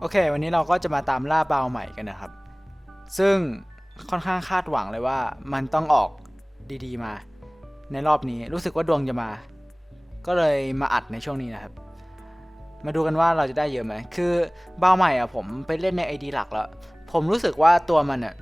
โอเค วันนี้เราก็จะมาตามล่าบาวใหม่กันนะครับ ซึ่งค่อนข้างคาดหวังเลยว่ามันต้องออกดีๆมา ในรอบนี้รู้สึกว่าดวงจะมา ก็เลยมาอัดในช่วงนี้นะครับ มาดูกันว่าเราจะได้เยอะไหม คือบาวใหม่อะผมไปเล่นใน ID หลักแล้ว ผมรู้สึกว่าตัวมันอะ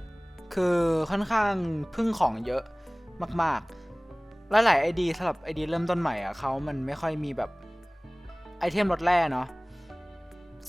คือค่อนข้างพึ่งของเยอะมากๆและหลาย ID สำหรับ ID เริ่มต้นใหม่อะเขามันไม่ค่อยมีแบบไอเทมลดแร่เนาะ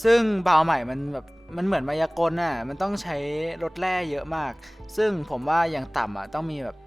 ซึ่งบาวใหม่มันแบบมันเหมือนมายากลน่ะ มันต้องใช้รถแร่เยอะมาก ซึ่งผมว่าอย่างต่ำอะต้องมีแบบ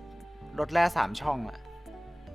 รถแร่สามช่องอะ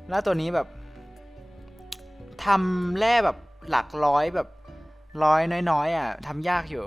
แล้วตัวนี้แบบทำแร่แบบหลักร้อยแบบร้อยน้อยๆอะทำยากอยู่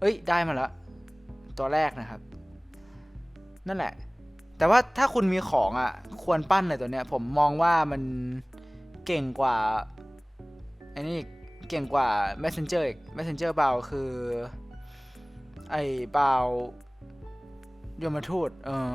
เอ้ยได้มาแล้วตัวแรกนะครับ นั่นแหละ แต่ว่าถ้าคุณมีของอะ ควรปั้นเลยตัวเนี้ย ผมมองว่ามันเก่งกว่าไอ้นี่ เก่งกว่า messenger อีก messenger เบาคือ ไอ้เบายมทูตเออ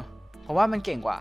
ผมว่ามันเก่งกว่า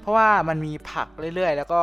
เพราะว่ามันมีผลักเรื่อยๆ แล้วก็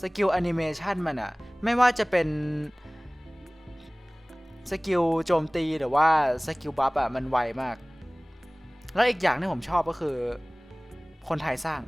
สกิลแอนิเมชันมันอะไม่ว่าจะเป็นสกิลโจมตีหรือว่าสกิลบัฟอะมันไวมาก แล้วอีกอย่างที่ผมชอบก็คือ คนไทยสร้าง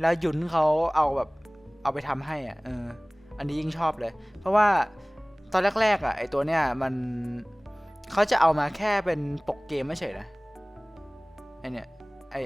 แล้วหยุนเขาเอาแบบเอาไปทำให้อะเออ อันนี้ยิ่งชอบเลย เพราะว่าตอนแรกๆอะไอตัวเนี้ยมันเขาจะเอามาแค่เป็นปกเกมไม่เฉยนะไอเนี้ยไอ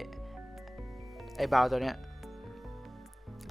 ไอบาวตัวเนี้ย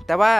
แต่ว่า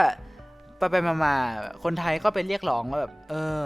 ไปไปมาๆคนไทยก็ไปเรียกร้องว่าแบบเออ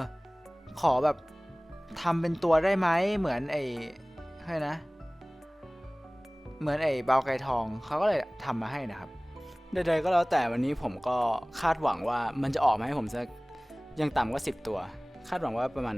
ขอแบบทำเป็นตัวได้ไหมเหมือนไอ้ใครนะ เหมือนไอ้บาไกรทองเขาก็เลยทำมาให้นะครับ ใดๆก็แล้วแต่วันนี้ผมก็คาดหวังว่ามันจะออกมาให้ผมสักยังต่ำก็สิบตัว คาดหวังว่าประมาณ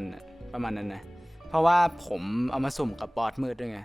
ประมาณนั้นนะ เพราะว่าผมเอามาสุ่มกับบอสมืดด้วยไง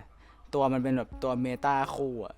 ตัวมันเป็นแบบตัวเมตาคู่อะ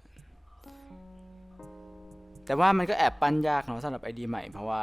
แต่ว่ามันก็แอบปั้นยากเนาะสำหรับไอดีใหม่เพราะว่า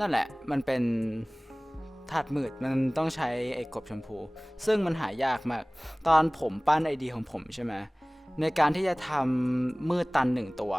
นั่นแหละมันเป็นธาตุมืดมันต้องใช้ไอ้กบชมพู ซึ่งมันหายากมาก ตอนผมปั้นไอดีของผมใช่ไหมในการที่จะทำมืดตันหนึ่งตัว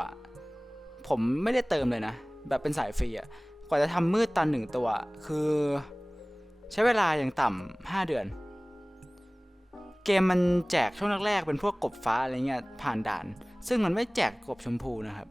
ผมไม่ได้เติมเลยนะ แบบเป็นสายฟรีอะกว่าจะทำมืดตันหนึ่งตัว คือใช้เวลาอย่างต่ำห้าเดือน เกมมันแจกช่วงแรกๆเป็นพวกกบฟ้าอะไรเงี้ยผ่านด่าน ซึ่งมันไม่แจกกบชมพูนะครับ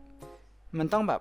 มันต้องแบบ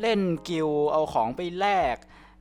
เล่นกิลเอาของไปแลก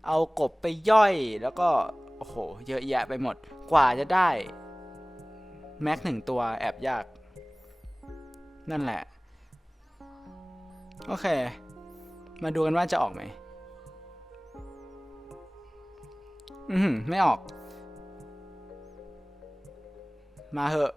เอากบไปย่อยแล้วก็โอ้โหเยอะแยะไปหมดกว่าจะได้แม็กหนึ่งตัวแอบยาก นั่นแหละ โอเค มาดูกันว่าจะออกไหม อือหือไม่ออก มาเหอะ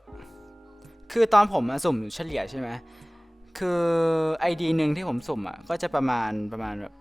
คือตอนผมมาสุ่มเฉลี่ยใช่ไหม คือ ID หนึ่งที่ผมสุ่มอะ ก็จะประมาณประมาณแบบ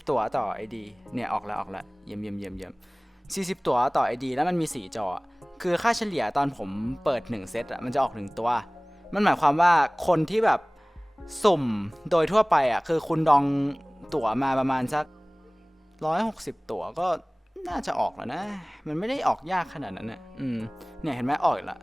40ตัวต่อ ID เนี่ยออกแล้วออกแล้วเยี่ยมเยี่ยมเยี่ยมเยี่ยม40ตัวต่อ ID แล้วมันมี4จอ คือค่าเฉลี่ยตอนผมเปิด1เซตอะมันจะออก1ตัว มันหมายความว่าคนที่แบบ สุ่มโดยทั่วไปอะคือคุณดองตั๋วมาประมาณสัก160ตั๋วก็น่าจะออกแล้วนะ มันไม่ได้ออกยากขนาดนั้นน่ะอืม เนี่ยเห็นไหมออกอีกละ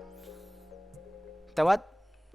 แต่ว่า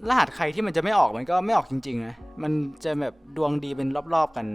รหัสใครที่มันจะไม่ออกมันก็ไม่ออกจริงๆนะ มันจะแบบดวงดีเป็นรอบๆกัน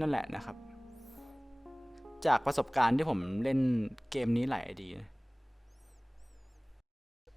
นั่นแหละนะครับ จากประสบการณ์ที่ผมเล่นเกมนี้หลายดีนะ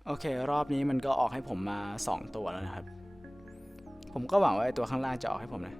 โอเค รอบนี้มันก็ออกให้ผมมา 2 ตัวแล้วนะครับ ผมก็หวังว่าไอ้ตัวข้างล่างจะออกให้ผมนะ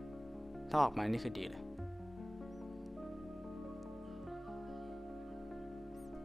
ถ้าออกมานี่คือดีเลย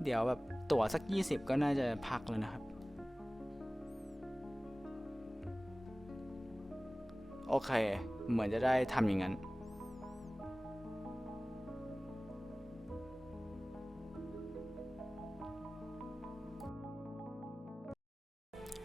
เดี๋ยวแบบตั๋วสัก 20 ก็น่าจะพักแล้วนะครับ โอเค เหมือนจะได้ทำอย่างนั้น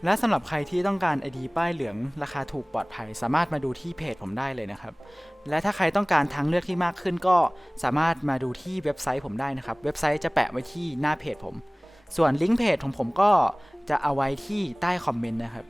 และสำหรับใครที่ต้องการ ID ป้ายเหลือง ราคาถูกปลอดภัย สามารถมาดูที่เพจผมได้เลยนะครับ และถ้าใครต้องการทางเลือกที่มากขึ้นก็สามารถมาดูที่เว็บไซต์ผมได้นะครับ เว็บไซต์จะแปะไว้ที่หน้าเพจผม ส่วนลิงก์เพจของผมก็จะเอาไว้ที่ใต้คอมเมนต์นะครับ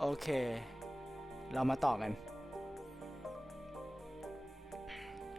โอเค เรามาต่อกัน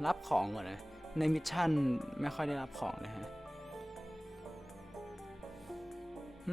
รับของก่อนนะ ในมิชชั่นไม่ค่อยได้รับของนะฮะ โ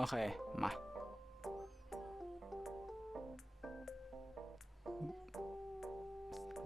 อเค มา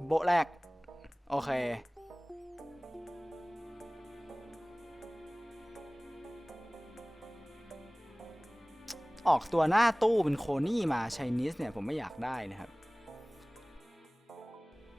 โบแรก โอเค ออกตัวหน้าตู้เป็นโคนี่มาไชนีสเนี่ยผมไม่อยากได้นะครับ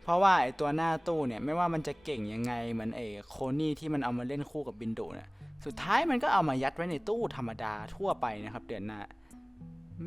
เพราะว่าไอตัวหน้าตู้เนี่ย ไม่ว่ามันจะเก่งยังไง เหมือนไอโคนี่ที่มันเอามาเล่นคู่กับบินดูเนี่ย สุดท้ายมันก็เอามายัดไว้ในตู้ธรรมดาทั่วไปนะครับ เดือนหน้า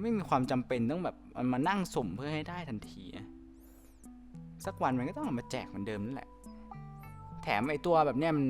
ไม่มีความจำเป็นต้องแบบมันมานั่งสุ่มเพื่อให้ได้ทันทีนะสักวันมันก็ต้องเอามาแจกเหมือนเดิมนั่นแหละ แถมไอตัวแบบเนี้ยมัน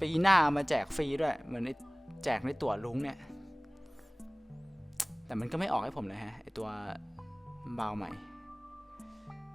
ปีหน้าเอามาแจกฟรีด้วย เหมือนแจกในตั๋วลุงเนี่ย แต่มันก็ไม่ออกให้ผมเลยฮะไอตัวบาใหม่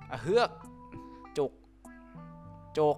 อะเฮือกจุกจก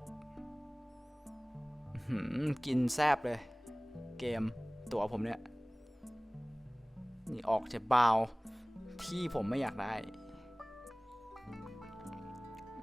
กินแซบเลย เกมตั๋วผมเนี่ย นี่ออกจะเบาที่ผมไม่อยากได้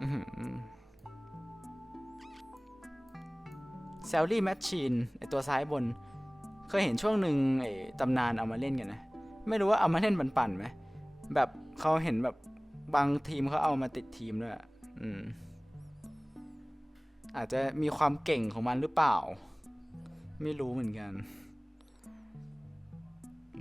อื้อหือแซลลี่แมชชีนไอตัวซ้ายบน เคยเห็นช่วงหนึ่งไอตำนานเอามาเล่นกันนะ ไม่รู้ว่าเอามาเล่นปั่นๆไหม แบบเขาเห็นแบบบางทีมเขาเอามาติดทีมด้วยอืม อาจจะมีความเก่งของมันหรือเปล่า ไม่รู้เหมือนกัน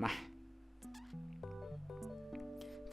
มา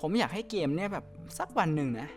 ผมอยากให้เกมเนี่ยแบบสักวันหนึ่งนะ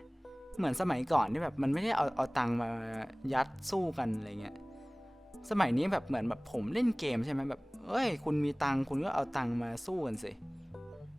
เหมือนสมัยก่อนที่แบบมันไม่ได้เอาเอาตังมายัดสู้กันอะไรเงี้ย สมัยนี้แบบเหมือนแบบผมเล่นเกมใช่ไหมแบบ เอ้ย คุณมีตังคุณก็เอาตังมาสู้กันสิ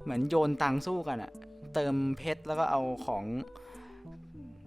เหมือนโยนตังสู้กันอะเติมเพชรแล้วก็เอาของ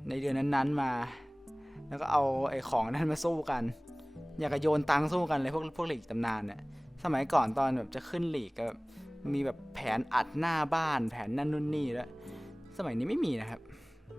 ในเดือนนั้นๆมา แล้วก็เอาไอ้ของนั้นมาสู้กัน อยากจะโยนตังค์สู้กันเลยพวกพวกหลีกตำนานเนี่ยสมัยก่อนตอนแบบจะขึ้นหลีกก็มีแบบแผนอัดหน้าบ้านแผนนั่นนู่นนี่แล้วสมัยนี้ไม่มีนะครับ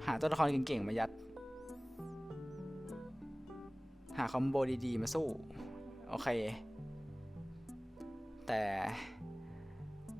หาตัวละครเก่งๆมายัด หาคอมโบดีๆมาสู้ โอเค แต่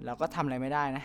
เราก็ทำอะไรไม่ได้นะ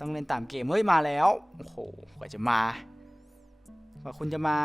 ต้องเล่นตามเกม เฮ้ย มาแล้ว โอ้โห กว่าจะมา กว่าคุณจะมา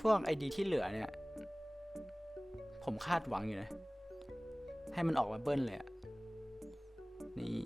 พวกไอดีที่เหลือเนี่ย ผมคาดหวังอยู่นะ ให้มันออกมาเบิ้ลเลยอะนี่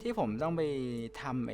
ที่ผมต้องไปทำไอ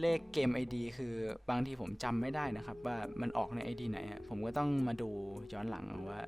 เลขเกม ID คือบางทีผมจำไม่ได้นะครับ ว่ามันออกใน ID ไหนผมก็ต้องมาดูย้อนหลังว่า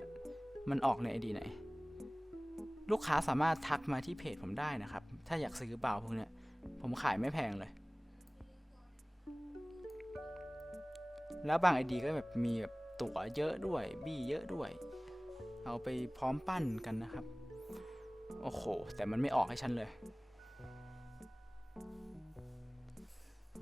มันออกใน ID ไหน ลูกค้าสามารถทักมาที่เพจผมได้นะครับ ถ้าอยากซื้อเปล่าพวกเนี้ยผมขายไม่แพงเลย แล้วบาง ID ก็แบบมีแบบตั๋วเยอะด้วย บี้เยอะด้วย เอาไปพร้อมปั้นกันนะครับ โอ้โห แต่มันไม่ออกให้ฉันเลย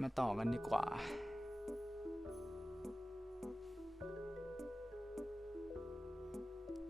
มาต่อกันดีกว่า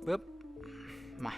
ปึ๊บ มา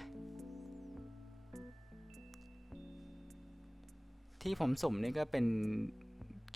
ที่ผมสุ่มนี่ก็เป็น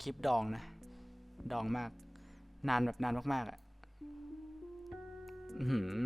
คลิปดองนะ ดองมาก นานแบบนานมากๆอะ่ะอือหือ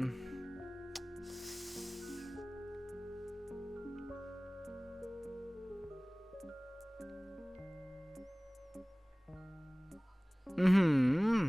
อือหือ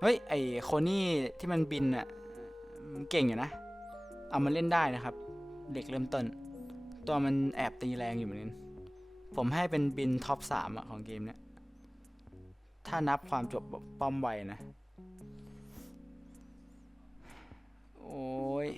เฮ้ย ไอโคนี่ที่มันบินอะมันเก่งอยู่นะ เอามาเล่นได้นะครับ เด็กเริ่มต้น ตัวมันแอบตีแรงอยู่เหมือนกันผมให้เป็นบินท็อปสามอะของเกมเนี้ย ถ้านับความจบป้อมไวนะ โอ้ย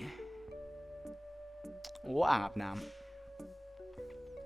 โอ้อ่างอาบน้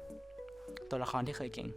ำ ตัวละครที่เคยเก่ง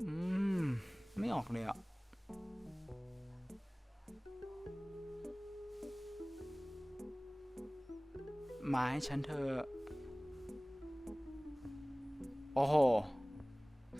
อืม ไม่ออกเลยอะมาให้ฉันเธอ โอ้โห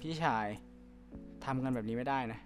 พี่ชายทำกันแบบนี้ไม่ได้นะ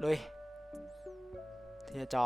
เลยเทียจอ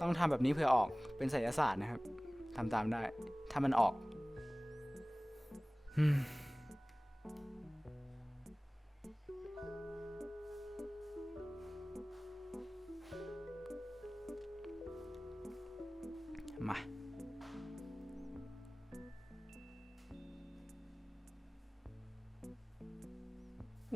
ต้องทำแบบนี้เพื่อออกเป็นศิลศาสตร์นะครับทำตามได้ ถ้ามันออก อืม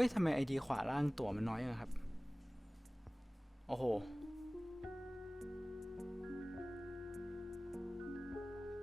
อุ้ยทำไมไอดีขวาล่างตัวมันน้อยอะครับ โอ้โห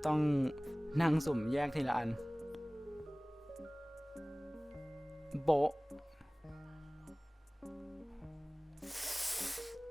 ต้องนั่งสุ่มแยกทีละอัน โบ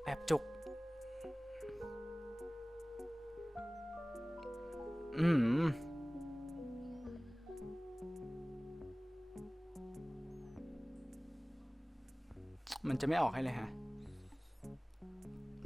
แอบจุก อืม มันจะไม่ออกให้เลยฮะ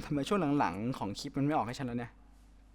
ทำไมช่วงหลังๆของคลิปมันไม่ออกให้ฉันแล้วเนี่ย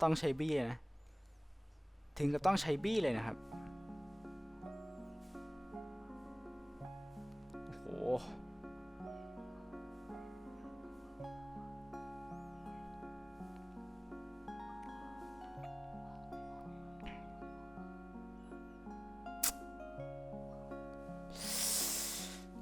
ต้องใช้บี้นะ ถึงกับต้องใช้บี้เลยนะครับ โอ้โห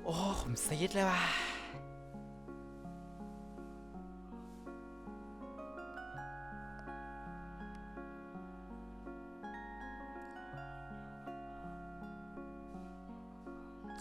โอ้ ผมซีดเลยว่ะ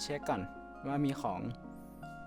เช็คก่อนว่ามีของ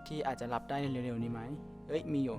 ที่อาจจะรับได้เร็วๆนี้ไหมเอ้ยมีอยู่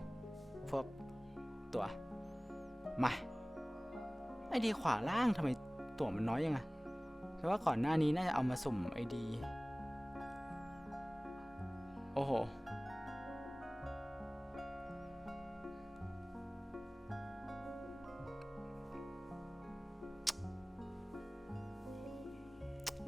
พวกตัวมาไอดีขวาล่างทำไมตัวมันน้อยยังไงเพราะว่าก่อนหน้านี้น่าจะเอามาสุ่มไอดีโอ้โห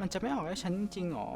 มันจะไม่ออกให้ฉันจริงหรอ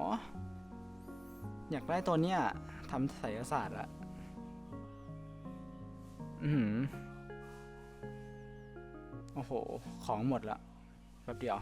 อยากได้ตัวเนี้ยทำไสยศาสตร์อะอือหือโอ้โห ของหมดละแป๊บเดียว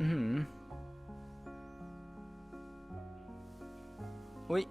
อือหืออุ้ย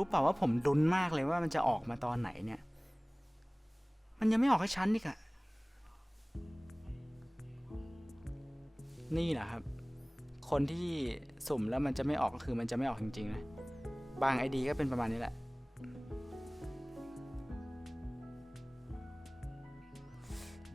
รู้เปล่าว่าผมดุนมากเลยว่ามันจะออกมาตอนไหนเนี่ย มันยังไม่ออกให้ฉันนี่กะนี่แหละครับ คนที่สุ่มแล้วมันจะไม่ออกก็คือมันจะไม่ออกจริงๆนะ บางไอดีก็เป็นประมาณนี้แหละ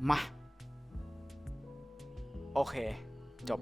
มา โอเค จบ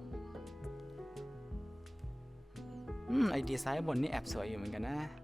อืมไอดีไซน์บนนี่แอบสวยอยู่เหมือนกันนะ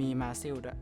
มีมาซิลด้วย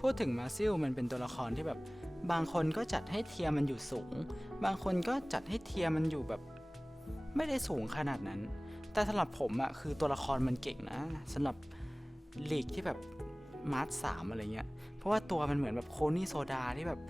พูดถึงมาซิลมันเป็นตัวละครที่แบบ บางคนก็จัดให้เทียร์มันอยู่สูง บางคนก็จัดให้เทียร์มันอยู่แบบ ไม่ได้สูงขนาดนั้น แต่สำหรับผมอะคือตัวละครมันเก่งนะสำหรับลีกที่แบบมาร์ทสามอะไรเงี้ย เพราะว่าตัวมันเหมือนแบบโคนี่โซดาที่แบบ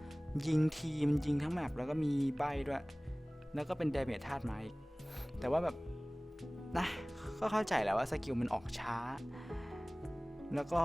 ยิงทีมยิงทั้งแมปแล้วก็มีใบด้วย แล้วก็เป็นเดเมจธาตุไม้อีกแต่ว่าแบบนะก็เข้าใจแหล้วว่าสกิลมันออกช้า แล้วก็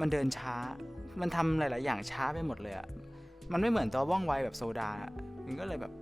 มันเดินช้า มันทำหลาย ๆ อย่างช้าไปหมดเลยอะมันไม่เหมือนตัวว่องไวแบบโซดาอะมันก็เลยแบบ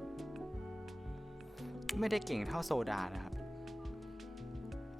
ไม่ได้เก่งเท่าโซดานะครับ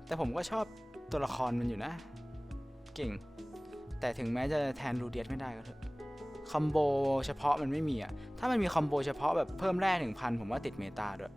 แต่ผมก็ชอบตัวละครมันอยู่นะ เก่ง แต่ถึงแม้จะแทนรูเดียสไม่ได้ก็เถอะ คอมโบเฉพาะมันไม่มีอะถ้ามันมีคอมโบเฉพาะแบบเพิ่มแร่หนึ่งพันผมว่าติดเมตาด้วย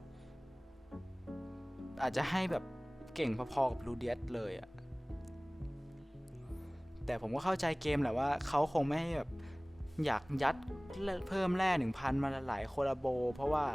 อาจจะให้แบบเก่งพอ ๆ กับรูเดียสเลยอะ แต่ผมก็เข้าใจเกมแหละว่าเขาคงไม่ให้แบบอยากยัดเพิ่มแร่หนึ่งพันมาหลายโคลาโบ เพราะว่า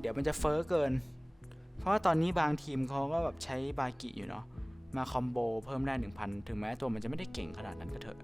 เดี๋ยวมันจะเฟ้อเกิน เพราะว่าตอนนี้บางทีมเขาก็แบบใช้บากิอยู่เนาะมาคอมโบเพิ่มแร่หนึ่งพันถึงแม้ตัวมันจะไม่ได้เก่งขนาดนั้นก็เถอะ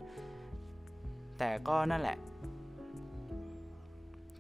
แต่ก็นั่นแหละ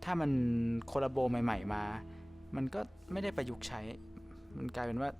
ถ้ามันโคลาโบใหม่ ๆมา มันก็ไม่ได้ประยุกต์ใช้ มันกลายเป็นว่า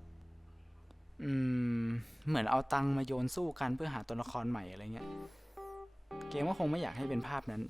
อืม เหมือนเอาตังมาโยนสู้กันเพื่อหาตัวละครใหม่อะไรเงี้ย เกมก็คงไม่อยากให้เป็นภาพนั้น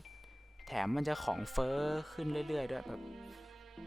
แถมมันจะของเฟอ้อขึ้นเรื่อยๆด้วยแบบ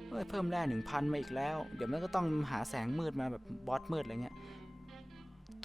เอ้ยเพิ่มแร่หนึ่งพันมาอีกแล้ว เดี๋ยวมันก็ต้องหาแสงมืดมาแบบบอสมืดอะไรเงี้ย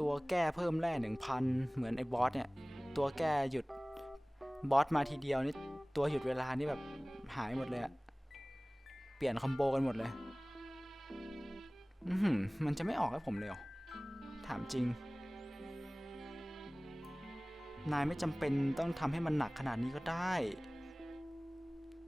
ตัวแก้เพิ่มแร่หนึ่งพันเหมือนไอ้บอสเนี่ย ตัวแก้หยุดบอสมาทีเดียวนี่ตัวหยุดเวลานี่แบบหายหมดเลยอะเปลี่ยนคอมโบกันหมดเลย อือหือมันจะไม่ออกให้ผมเลยเหรอ ถามจริง นายไม่จำเป็นต้องทำให้มันหนักขนาดนี้ก็ได้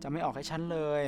จะไม่ออกให้ฉันเลย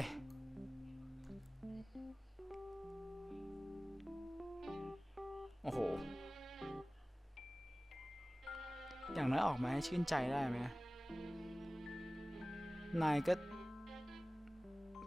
โอ้โห อย่างน้อยออกมาให้ชื่นใจได้ไหม นายก็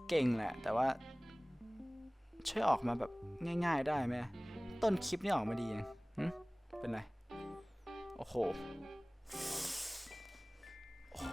เก่งแหละ แต่ว่าช่วยออกมาแบบง่าย ๆ ได้ไหมต้นคลิปนี่ออกมาดียั เป็นไรโอ้โห โอ้โห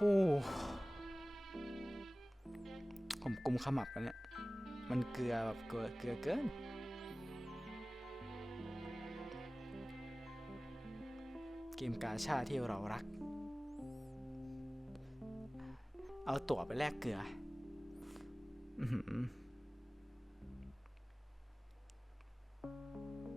ผมกุมขมับแล้วเนี่ย มันเกลือแบบเกลือเกลือเกินเกมกาชาที่เรารัก เอาตั๋วไปแลกเกลืออือหือ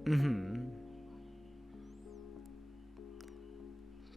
อือหือ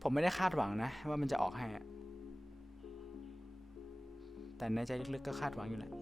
ผมไม่ได้คาดหวังนะ ว่ามันจะออกให้ แต่ในใจลึกๆก็คาดหวังอยู่แหละ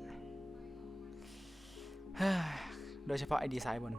โดยเฉพาะไอดีไซน์บน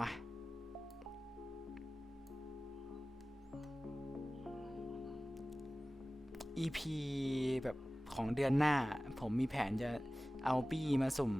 มา EP แบบของเดือนหน้า ผมมีแผนจะเอาปี้มาสุ่ม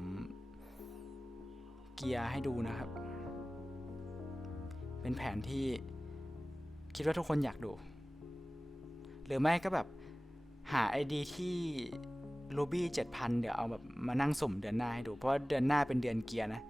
เกียร์ให้ดูนะครับ เป็นแผนที่ คิดว่าทุกคนอยากดู หรือไม่ก็แบบหา ID ที่ Ruby 7,000เดี๋ยวเอาแบบมานั่งสุ่มเดือนหน้าให้ดู เพราะเดือนหน้าเป็นเดือนเกียร์นะ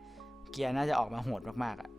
เกียร์น่าจะออกมาโหดมากๆอะ่ะ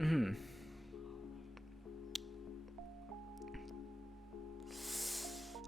อืม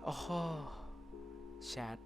โอ้โหแชท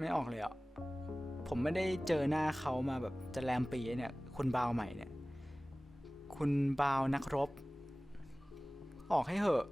ไม่ออกเลยอะ ผมไม่ได้เจอหน้าเขามาแบบจะแรมปีเนี่ย คุณบาวใหม่เนี่ย คุณบาวนักรบ ออกให้เหอะ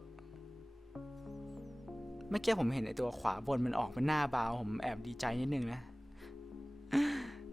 เมื่อกี้ผมเห็นไอตัวขวาบนมันออกเป็นหน้าบาว ผมแอบดีใจนิดนึงนะ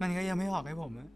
มันก็ยังไม่ออกให้ผมอะ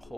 โห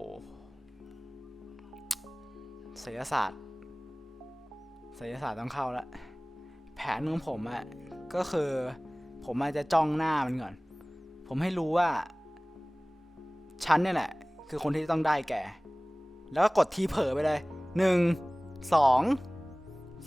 ศิลศาสตร์ศิลศาสตร์ต้องเข้าล้วแผนของผมอะก็คือผมอาจจะจ้องหน้ามันก่อน ผมให้รู้ว่าฉันเนี่ยแหละ คือคนที่ต้องได้แก แล้วก็กดทีเผลอไปเลยหนึ่งสอง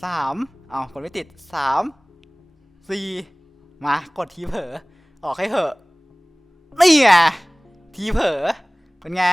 สามเอากดไม่ติดสามสี่มากดทีเผลอออกให้เหอะนี่ไงทีเผลอเป็นไง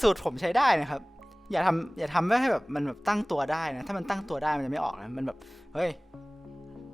สูตรผมใช้ได้นะครับ อย่าทำอย่าทำให้แบบมันแบบตั้งตัวได้นะ ถ้ามันตั้งตัวได้มันจะไม่ออกนะ มันแบบ ฮ้ย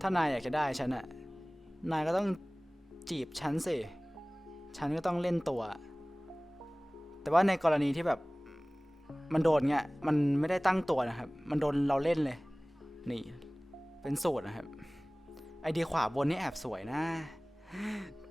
ถ้านายอยากจะได้ฉันอะนายก็ต้องจีบฉันสิ ฉันก็ต้องเล่นตัว แต่ว่าในกรณีที่แบบ มันโดนเงี้ย มันไม่ได้ตั้งตัวนะครับ มันโดนเราเล่นเลย นี่ เป็นสูตรนะครับ ไอเดียขวาบนนี่แอบสวยนะ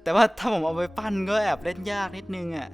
แต่ว่าถ้าผมเอาไปปั้นก็แอบเล่นยากนิดนึงอะ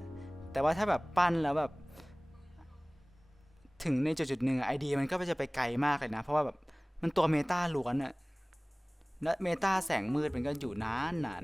แต่ว่าถ้าแบบปั้นแล้วแบบ ถึงในจุดๆหนึ่งไอเดียมันก็จะไปไกลมากเลยนะ เพราะว่าแบบ มันตัวเมตาล้วนอะและเมตาแสงมืดมันก็อยู่นานนาน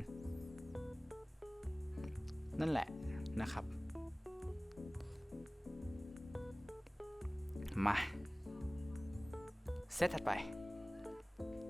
นั่นแหละนะครับ มา เซตถัดไป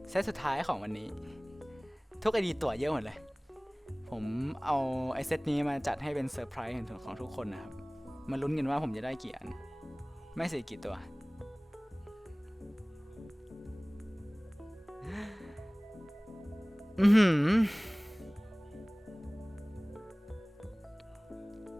เซตสุดท้ายของวันนี้ ทุกไอดีตัวเยอะหมดเลย ผมเอาไอเซตนี้มาจัดให้เป็นเซอร์ไพรส์ของทุกคนนะครับ มาลุ้นกันว่าผมจะได้กี่อัน ไม่เสิกี่ตัว อือหือ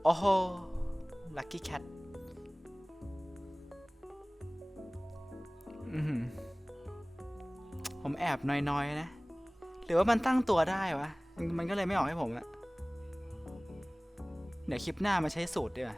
โอ้โหลัคกี้แคทอือหือผมแอบน้อยๆนะ หรือว่ามันตั้งตัวได้วะมันมันก็เลยไม่ออกให้ผมอะเดี๋ยวคลิปหน้ามาใช้สูตรดีกว่า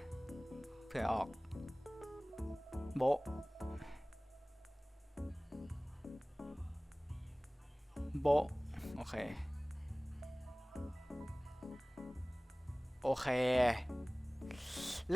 เผื่อออก โบะ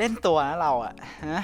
เล่นตัวนะเราอะฮะ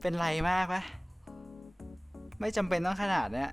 เป็นไรมากปะไม่จำเป็นต้องขนาดเนี้ย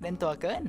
เล่นตัวเกิน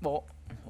โบโอ้โห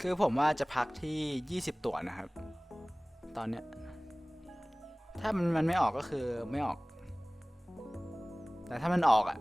คือผมว่าจะพักที่ 20 ตัวนะครับ ตอนเนี้ย ถ้ามันมันไม่ออกก็คือไม่ออก แต่ถ้ามันออกอะ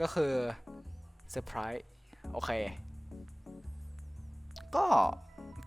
ก็คือเซอร์ไพรส์โอเค ก็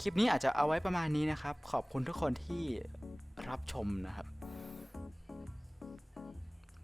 คลิปนี้อาจจะเอาไว้ประมาณนี้นะครับ ขอบคุณทุกคนที่รับชมนะครับ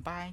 บาย